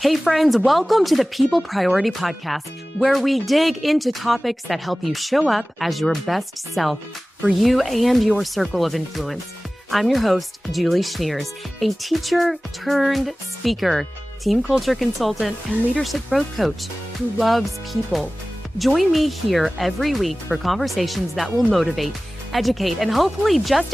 Hey, friends, welcome to the People Priority Podcast, where we dig into topics that help you show up as your best self for you and your circle of influence. I'm your host, Julie Schniers, a teacher turned speaker, team culture consultant, and leadership growth coach who loves people. Join me here every week for conversations that will motivate, educate, and hopefully just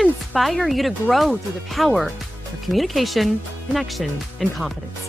inspire you to grow through the power of communication, connection, and confidence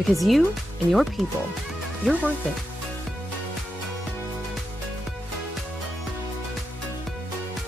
because you and your people, you're worth it.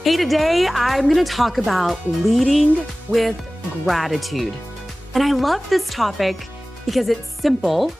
Hey, today I'm going to talk about leading with gratitude. And I love this topic because it's simple,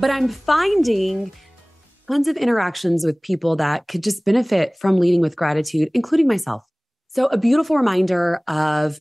but I'm finding tons of interactions with people that could just benefit from leading with gratitude, including myself. So, a beautiful reminder of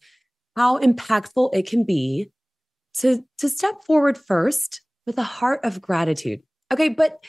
how impactful it can be to, to step forward first with a heart of gratitude. Okay, but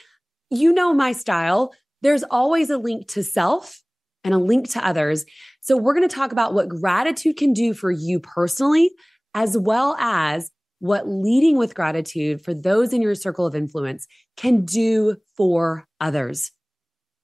you know my style. There's always a link to self and a link to others. So, we're going to talk about what gratitude can do for you personally, as well as what leading with gratitude for those in your circle of influence can do for others.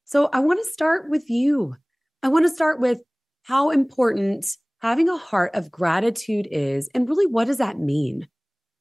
So, I want to start with you. I want to start with how important having a heart of gratitude is, and really, what does that mean?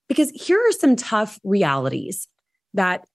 Because here are some tough realities that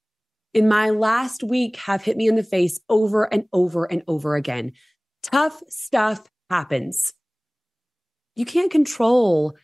in my last week have hit me in the face over and over and over again. Tough stuff happens. You can't control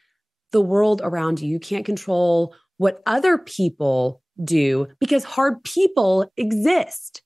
the world around you. You can't control what other people do because hard people exist,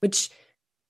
which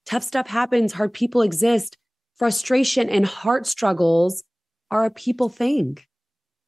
tough stuff happens, hard people exist. Frustration and heart struggles are a people thing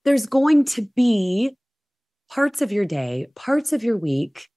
there's going to be parts of your day, parts of your week,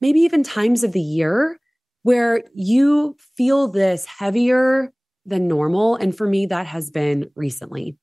maybe even times of the year where you feel this heavier than normal. And for me, that has been recently.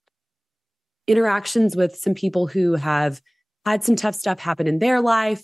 Interactions with some people who have had some tough stuff happen in their life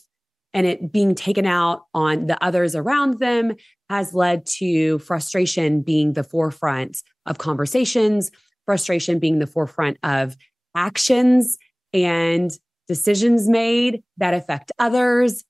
and it being taken out on the others around them has led to frustration being the forefront of conversations, frustration being the forefront of actions and decisions made that affect others.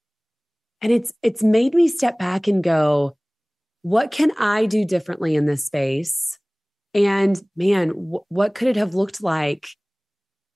And it's it's made me step back and go what can i do differently in this space? And man w- what could it have looked like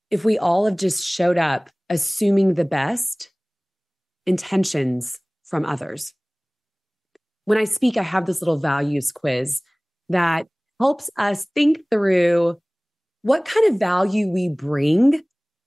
if we all have just showed up assuming the best intentions from others when i speak i have this little values quiz that helps us think through what kind of value we bring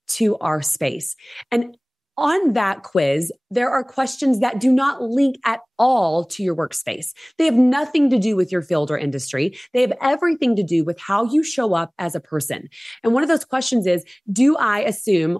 to our space. And on that quiz, there are questions that do not link at all to your workspace. They have nothing to do with your field or industry. They have everything to do with how you show up as a person. And one of those questions is Do I assume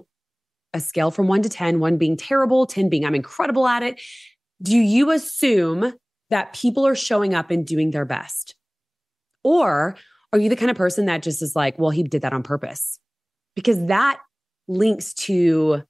a scale from one to 10, one being terrible, 10 being I'm incredible at it? Do you assume that people are showing up and doing their best? Or are you the kind of person that just is like, well, he did that on purpose? Because that links to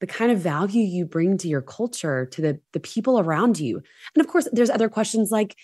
the kind of value you bring to your culture, to the, the people around you. And of course, there's other questions like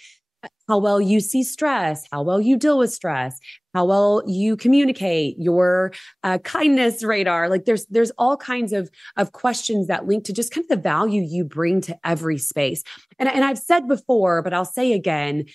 how well you see stress, how well you deal with stress, how well you communicate, your uh, kindness radar. Like there's there's all kinds of of questions that link to just kind of the value you bring to every space. And and I've said before, but I'll say again,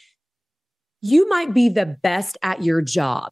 you might be the best at your job,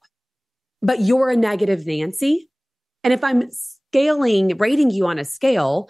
but you're a negative Nancy. And if I'm scaling, rating you on a scale,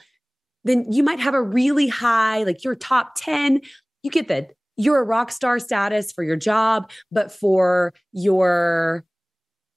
then you might have a really high, like your top 10. You get the, you're a rock star status for your job, but for your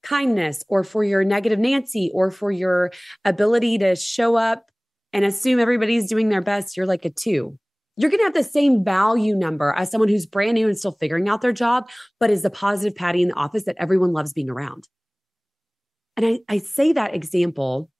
kindness or for your negative Nancy or for your ability to show up and assume everybody's doing their best, you're like a two you're going to have the same value number as someone who's brand new and still figuring out their job, but is the positive Patty in the office that everyone loves being around. And I, I say that example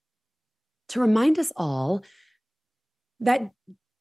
to remind us all that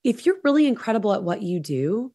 if you're really incredible at what you do,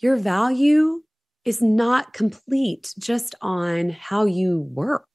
your value is not complete just on how you work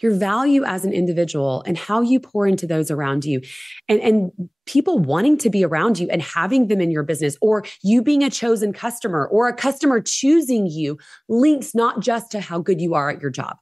your value as an individual and how you pour into those around you and, and people wanting to be around you and having them in your business or you being a chosen customer or a customer choosing you links not just to how good you are at your job.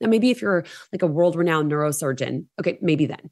Now, maybe if you're like a world renowned neurosurgeon, okay, maybe then.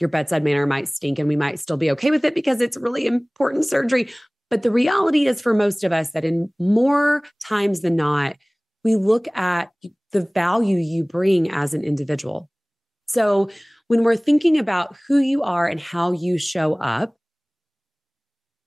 your bedside manner might stink and we might still be okay with it because it's really important surgery. But the reality is for most of us that in more times than not, we look at the value you bring as an individual. So when we're thinking about who you are and how you show up,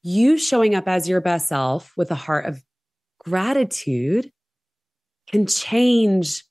you showing up as your best self with a heart of gratitude can change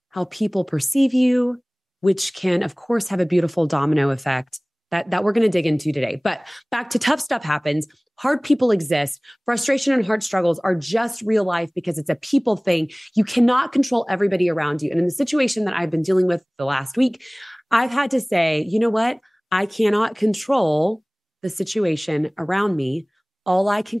how people perceive you, which can, of course, have a beautiful domino effect that, that we're going to dig into today. But back to tough stuff happens. Hard people exist. Frustration and hard struggles are just real life because it's a people thing. You cannot control everybody around you. And in the situation that I've been dealing with the last week, I've had to say, you know what? I cannot control the situation around me. All I can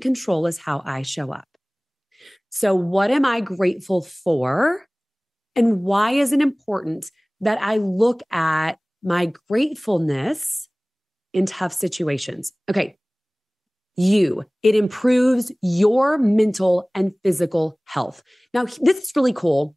control is how I show up. So, what am I grateful for? And why is it important that I look at my gratefulness in tough situations? Okay. You, it improves your mental and physical health. Now, this is really cool.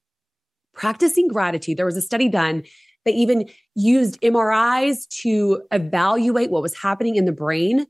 Practicing gratitude, there was a study done they even used MRIs to evaluate what was happening in the brain.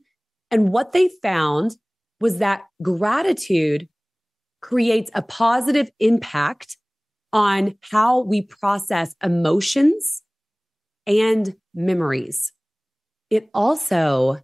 And what they found was that gratitude creates a positive impact on how we process emotions and memories. It also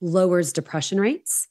lowers depression rates.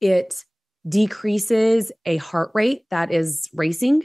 It decreases a heart rate that is racing.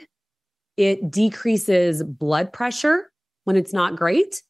It decreases blood pressure when it's not great.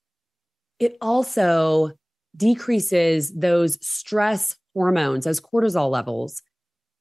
It also decreases those stress hormones, those cortisol levels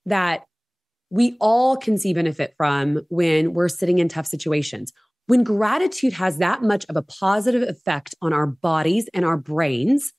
that we all can see benefit from when we're sitting in tough situations. When gratitude has that much of a positive effect on our bodies and our brains,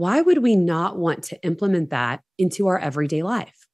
why would we not want to implement that into our everyday life?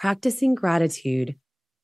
Practicing gratitude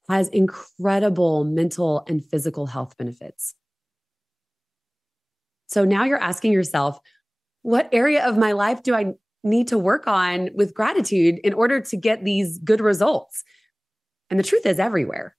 has incredible mental and physical health benefits. So now you're asking yourself, what area of my life do I need to work on with gratitude in order to get these good results? And the truth is, everywhere.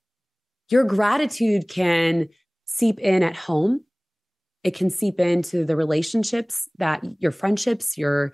Your gratitude can seep in at home. It can seep into the relationships that your friendships, your,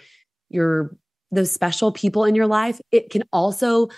your, those special people in your life. It can also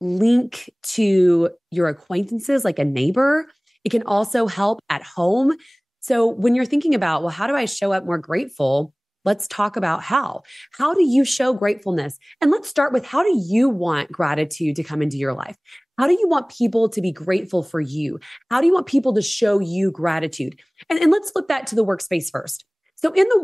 link to your acquaintances, like a neighbor. It can also help at home. So when you're thinking about, well, how do I show up more grateful? Let's talk about how. How do you show gratefulness? And let's start with how do you want gratitude to come into your life? How do you want people to be grateful for you? How do you want people to show you gratitude? And, and let's flip that to the workspace first. So, in the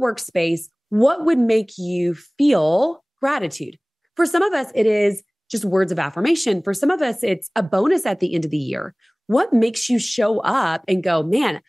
workspace, what would make you feel gratitude? For some of us, it is just words of affirmation. For some of us, it's a bonus at the end of the year. What makes you show up and go, man,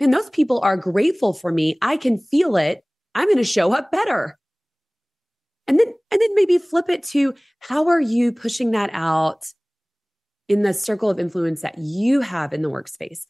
and those people are grateful for me. I can feel it. I'm going to show up better. And then, and then maybe flip it to how are you pushing that out in the circle of influence that you have in the workspace?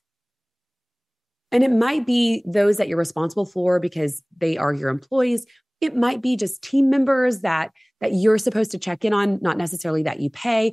And it might be those that you're responsible for because they are your employees. It might be just team members that that you're supposed to check in on, not necessarily that you pay.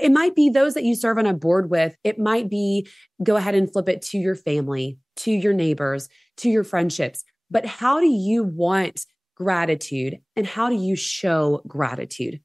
It might be those that you serve on a board with. It might be go ahead and flip it to your family, to your neighbors, to your friendships. But how do you want gratitude and how do you show gratitude?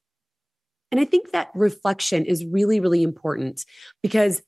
And I think that reflection is really, really important because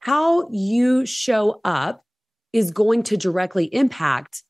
how you show up is going to directly impact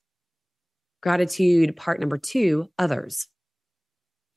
Gratitude, part number two, others.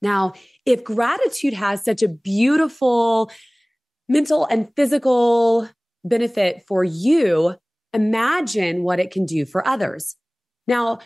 Now, if gratitude has such a beautiful mental and physical benefit for you, imagine what it can do for others. Now,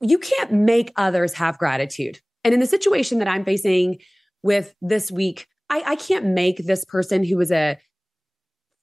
you can't make others have gratitude. And in the situation that I'm facing with this week, I, I can't make this person who was a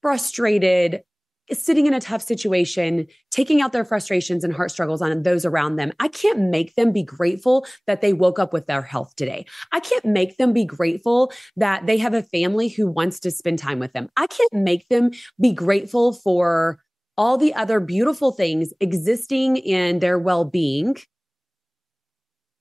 frustrated, sitting in a tough situation, taking out their frustrations and heart struggles on those around them. I can't make them be grateful that they woke up with their health today. I can't make them be grateful that they have a family who wants to spend time with them. I can't make them be grateful for all the other beautiful things existing in their well being.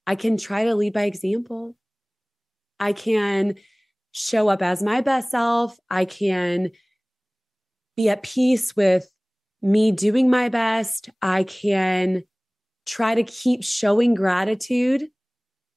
I can try to lead by example. I can show up as my best self. I can be at peace with me doing my best. I can try to keep showing gratitude,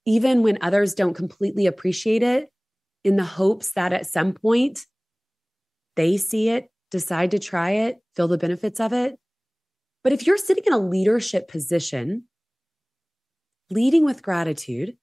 even when others don't completely appreciate it, in the hopes that at some point they see it, decide to try it, feel the benefits of it. But if you're sitting in a leadership position, leading with gratitude,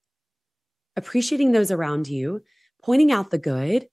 appreciating those around you, pointing out the good,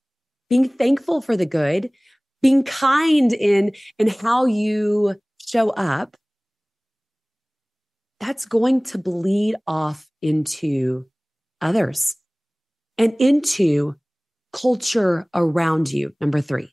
being thankful for the good, being kind in in how you show up that's going to bleed off into others and into culture around you number 3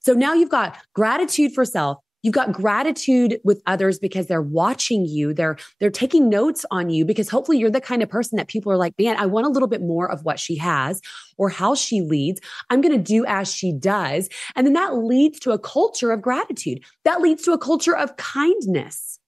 so now you've got gratitude for self You've got gratitude with others because they're watching you. They're they're taking notes on you because hopefully you're the kind of person that people are like, "Man, I want a little bit more of what she has or how she leads. I'm going to do as she does." And then that leads to a culture of gratitude. That leads to a culture of kindness.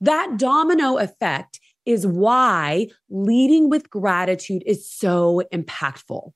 That domino effect is why leading with gratitude is so impactful.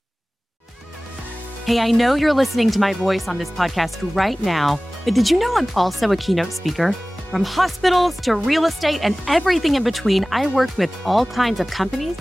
Hey, I know you're listening to my voice on this podcast right now, but did you know I'm also a keynote speaker? From hospitals to real estate and everything in between, I work with all kinds of companies,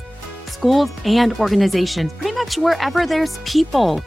schools, and organizations, pretty much wherever there's people.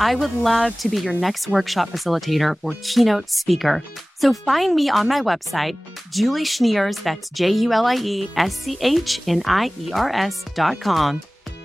I would love to be your next workshop facilitator or keynote speaker. So find me on my website, Julie Schniers, that's J U L I E S C H N I E R S dot com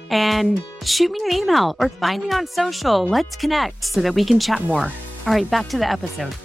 and shoot me an email or find me on social. Let's connect so that we can chat more. All right, back to the episode.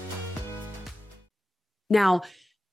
Now,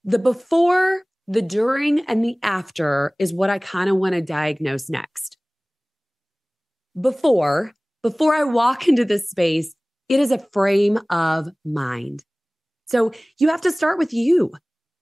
the before, the during, and the after is what I kind of want to diagnose next. Before, before I walk into this space, it is a frame of mind. So you have to start with you.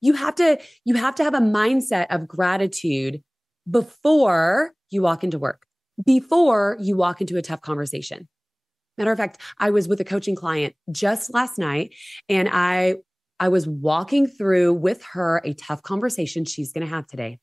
You have to you have to have a mindset of gratitude before you walk into work before you walk into a tough conversation. Matter of fact, I was with a coaching client just last night and I I was walking through with her a tough conversation she's going to have today.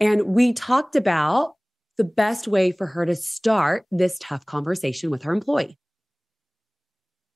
And we talked about the best way for her to start this tough conversation with her employee.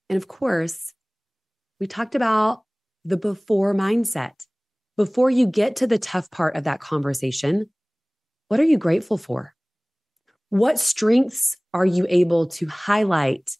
And of course, we talked about the before mindset. Before you get to the tough part of that conversation, what are you grateful for? What strengths are you able to highlight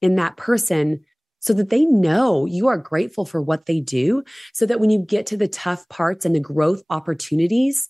in that person so that they know you are grateful for what they do? So that when you get to the tough parts and the growth opportunities,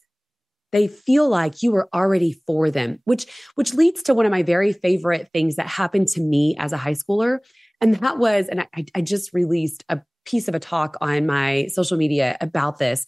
they feel like you were already for them, which, which leads to one of my very favorite things that happened to me as a high schooler. And that was, and I, I just released a piece of a talk on my social media about this.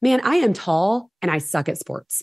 Man, I am tall and I suck at sports.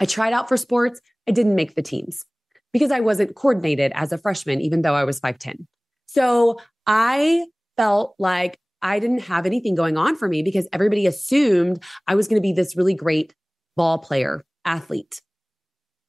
I tried out for sports. I didn't make the teams because I wasn't coordinated as a freshman, even though I was 5'10. So I felt like I didn't have anything going on for me because everybody assumed I was going to be this really great ball player, athlete.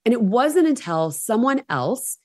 And it wasn't until someone else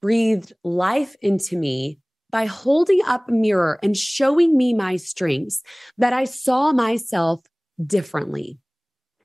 breathed life into me by holding up a mirror and showing me my strengths that I saw myself differently.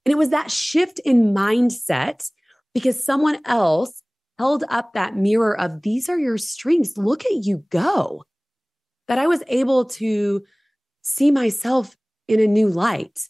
And it was that shift in mindset because someone else held up that mirror of these are your strengths. Look at you go. That I was able to see myself in a new light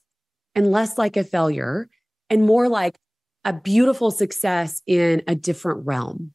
and less like a failure and more like a beautiful success in a different realm.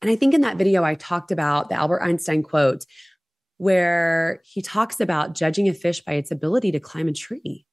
And I think in that video, I talked about the Albert Einstein quote where he talks about judging a fish by its ability to climb a tree.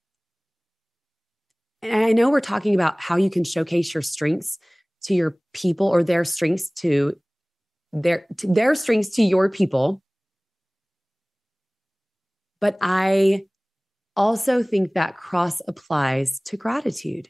And I know we're talking about how you can showcase your strengths to your people or their strengths to their to their strengths to your people. But I also think that cross applies to gratitude.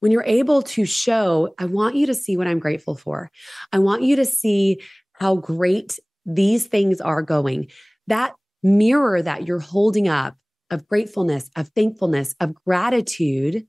When you're able to show, I want you to see what I'm grateful for. I want you to see how great these things are going. That mirror that you're holding up of gratefulness, of thankfulness, of gratitude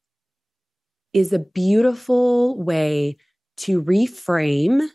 is a beautiful way to reframe,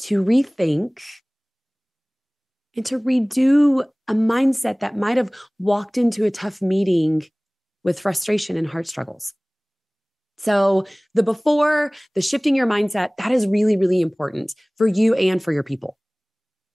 to rethink, and to redo a mindset that might have walked into a tough meeting with frustration and heart struggles. So, the before, the shifting your mindset, that is really, really important for you and for your people.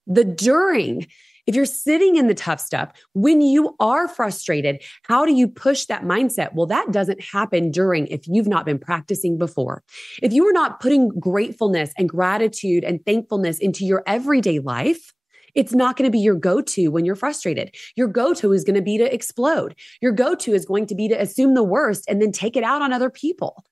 The during, if you're sitting in the tough stuff, when you are frustrated, how do you push that mindset? Well, that doesn't happen during if you've not been practicing before. If you are not putting gratefulness and gratitude and thankfulness into your everyday life, it's not going to be your go to when you're frustrated. Your go to is going to be to explode. Your go to is going to be to assume the worst and then take it out on other people.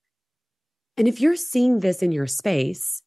And if you're seeing this in your space,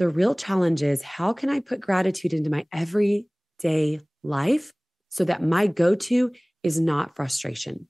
the real challenge is how can I put gratitude into my everyday life so that my go to is not frustration?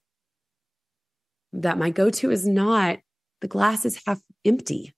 That my go to is not the glass is half empty.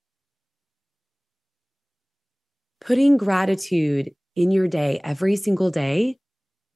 Putting gratitude in your day every single day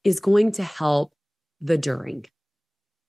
is going to help the during,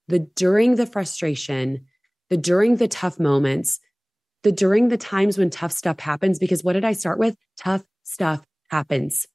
the during the frustration, the during the tough moments, the during the times when tough stuff happens, because what did I start with? Tough stuff happens.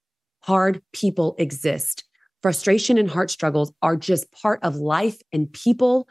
Hard people exist. Frustration and heart struggles are just part of life and people.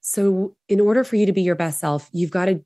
So, in order for you to be your best self, you've got to,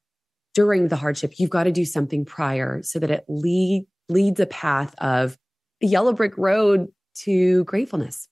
during the hardship, you've got to do something prior so that it lead, leads a path of a yellow brick road to gratefulness.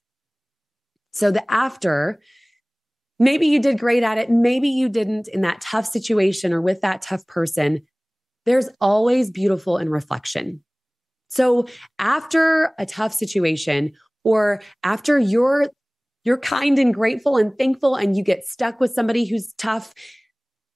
So, the after Maybe you did great at it. Maybe you didn't in that tough situation or with that tough person. There's always beautiful in reflection. So after a tough situation or after you're you're kind and grateful and thankful and you get stuck with somebody who's tough,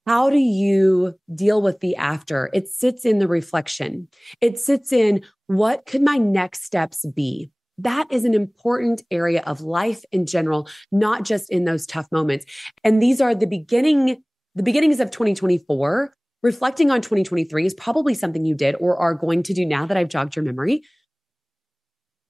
how do you deal with the after? It sits in the reflection. It sits in what could my next steps be? That is an important area of life in general, not just in those tough moments. And these are the beginning, the beginnings of 2024. Reflecting on 2023 is probably something you did or are going to do now that I've jogged your memory.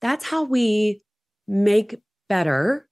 That's how we make better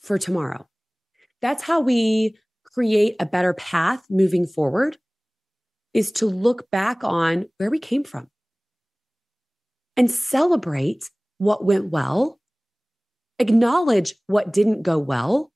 for tomorrow. That's how we create a better path moving forward is to look back on where we came from and celebrate what went well, acknowledge what didn't go well,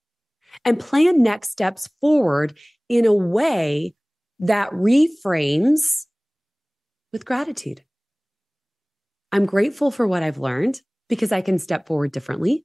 and plan next steps forward in a way that reframes with gratitude. I'm grateful for what I've learned because I can step forward differently.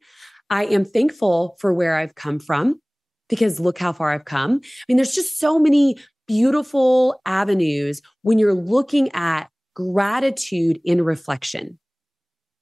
I am thankful for where I've come from because look how far I've come. I mean, there's just so many beautiful avenues when you're looking at gratitude in reflection.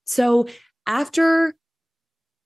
So after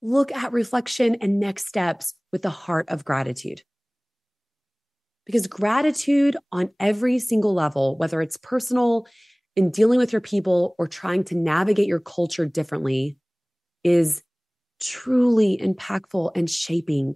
look at reflection and next steps with the heart of gratitude. Because gratitude on every single level, whether it's personal, in dealing with your people, or trying to navigate your culture differently, is truly impactful and shaping.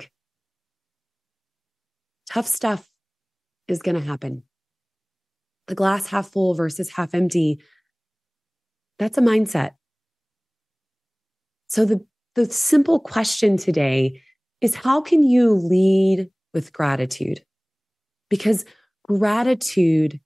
Tough stuff is going to happen. The glass half full versus half empty. That's a mindset. So the, the simple question today is how can you lead with gratitude? Because gratitude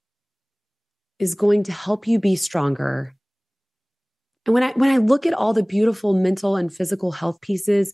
is going to help you be stronger. And when I when I look at all the beautiful mental and physical health pieces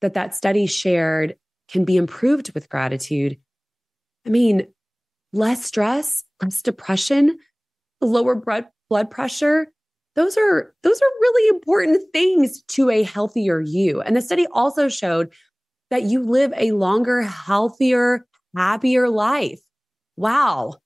that that study shared can be improved with gratitude, I mean, less stress, less depression, lower blood blood pressure, those are those are really important things to a healthier you. And the study also showed that you live a longer, healthier, happier life. Wow.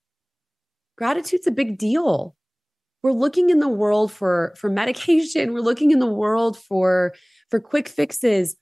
Gratitude's a big deal. We're looking in the world for for medication, we're looking in the world for for quick fixes.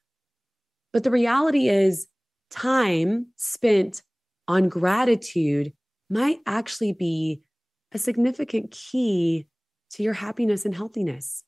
But the reality is time spent on gratitude might actually be a significant key to your happiness and healthiness.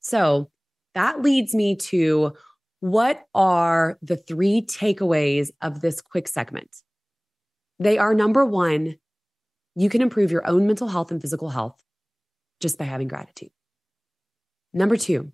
So that leads me to what are the three takeaways of this quick segment? They are number one, you can improve your own mental health and physical health just by having gratitude. Number two,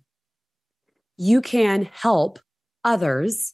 you can help others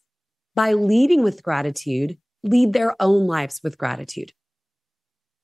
by leading with gratitude, lead their own lives with gratitude.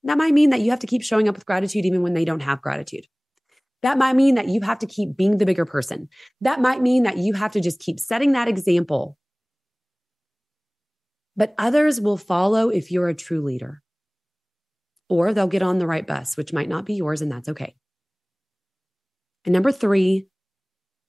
That might mean that you have to keep showing up with gratitude even when they don't have gratitude. That might mean that you have to keep being the bigger person. That might mean that you have to just keep setting that example. But others will follow if you're a true leader, or they'll get on the right bus, which might not be yours, and that's okay. And number three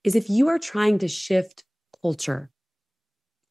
is if you are trying to shift culture,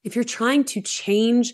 if you're trying to change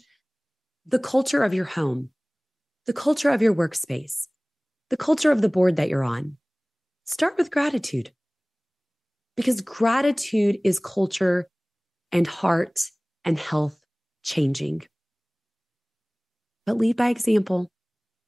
the culture of your home, the culture of your workspace, the culture of the board that you're on, start with gratitude. Because gratitude is culture and heart and health changing. But lead by example.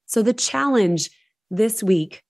So the challenge this week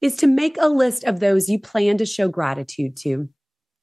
is to make a list of those you plan to show gratitude to.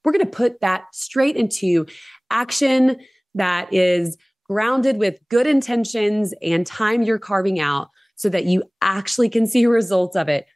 We're going to put that straight into action that is grounded with good intentions and time you're carving out so that you actually can see results of it.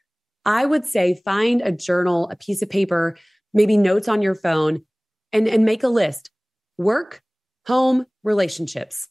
I would say find a journal, a piece of paper, maybe notes on your phone, and, and make a list work, home, relationships.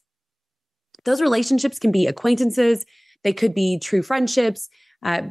Those relationships can be acquaintances, they could be true friendships. Uh,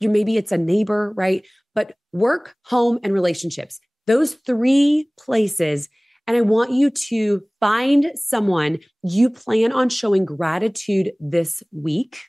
maybe it's a neighbor, right? But work, home, and relationships. Those three places. And I want you to find someone you plan on showing gratitude this week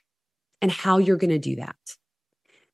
and how you're going to do that.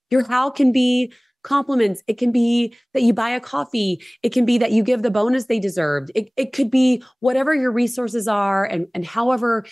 Your how can be compliments. It can be that you buy a coffee. It can be that you give the bonus they deserved. It, it could be whatever your resources are and, and however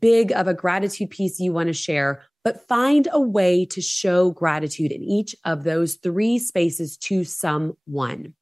big of a gratitude piece you want to share. But find a way to show gratitude in each of those three spaces to someone.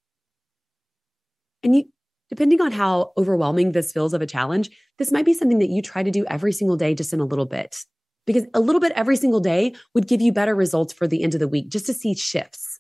And you, depending on how overwhelming this feels of a challenge, this might be something that you try to do every single day, just in a little bit because a little bit every single day would give you better results for the end of the week just to see shifts.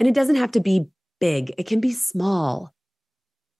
And it doesn't have to be big, it can be small.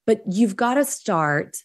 But you've got to start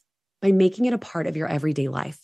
by making it a part of your everyday life.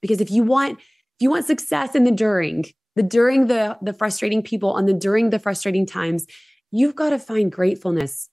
Because if you want if you want success in the during, the during the the frustrating people on the during the frustrating times, you've got to find gratefulness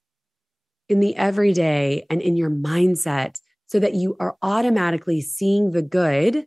in the everyday and in your mindset so that you are automatically seeing the good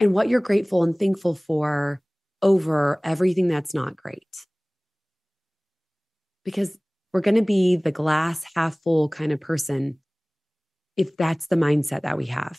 and what you're grateful and thankful for over everything that's not great. Because we're going to be the glass half full kind of person if that's the mindset that we have.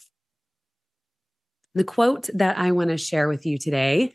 The quote that I want to share with you today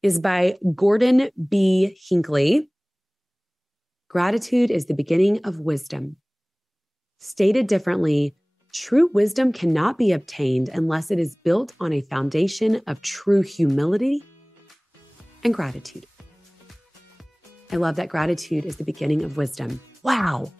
is by Gordon B. Hinckley. Gratitude is the beginning of wisdom. Stated differently, True wisdom cannot be obtained unless it is built on a foundation of true humility and gratitude. I love that gratitude is the beginning of wisdom. Wow.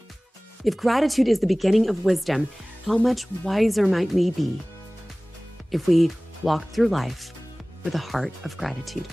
If gratitude is the beginning of wisdom, how much wiser might we be if we walk through life with a heart of gratitude?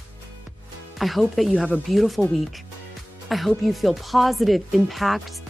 I hope that you have a beautiful week. I hope you feel positive impact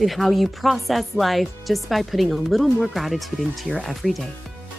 in how you process life just by putting a little more gratitude into your everyday.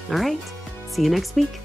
All right, see you next week.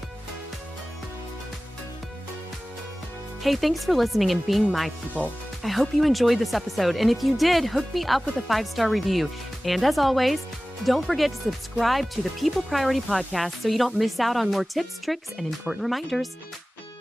Hey, thanks for listening and being my people. I hope you enjoyed this episode. And if you did, hook me up with a five star review. And as always, don't forget to subscribe to the People Priority Podcast so you don't miss out on more tips, tricks, and important reminders.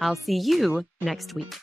I'll see you next week.